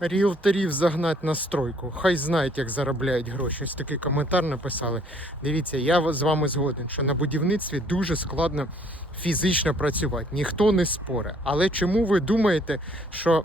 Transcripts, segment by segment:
Ріелторів загнать на стройку. Хай знають, як заробляють гроші. Ось такий коментар написали. Дивіться, я з вами згоден, що на будівництві дуже складно фізично працювати. Ніхто не споре. Але чому ви думаєте, що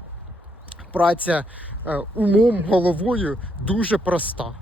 праця е, умом, головою дуже проста?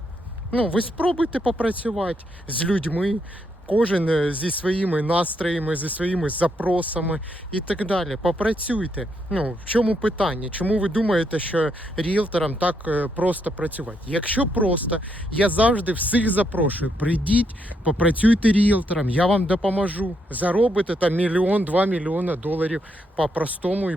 Ну, ви спробуйте попрацювати з людьми, кожен е, зі своїми настроями, зі своїми запросами і так далі. Попрацюйте. Ну, в чому питання? Чому ви думаєте, що ріелторам так е, просто працювати? Якщо просто, я завжди всіх запрошую. Прийдіть, попрацюйте ріелтором, я вам допоможу. Заробите там мільйон, два мільйона доларів по-простому і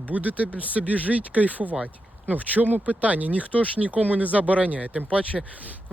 будете собі жити, кайфувати. Ну в чому питання? Ніхто ж нікому не забороняє. Тим паче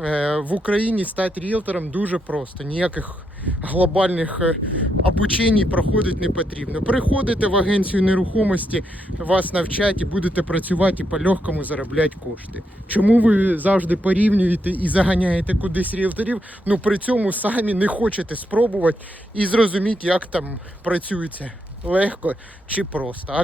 е, в Україні стати ріелтором дуже просто. Ніяких глобальних е, обучень проходити не потрібно. Приходите в агенцію нерухомості, вас навчать і будете працювати і по-легкому заробляти кошти. Чому ви завжди порівнюєте і заганяєте кудись ріелторів? Ну при цьому самі не хочете спробувати і зрозуміти, як там працюється легко чи просто, а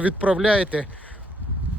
відправляєте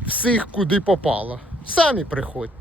всіх куди попало. Самі приходьте.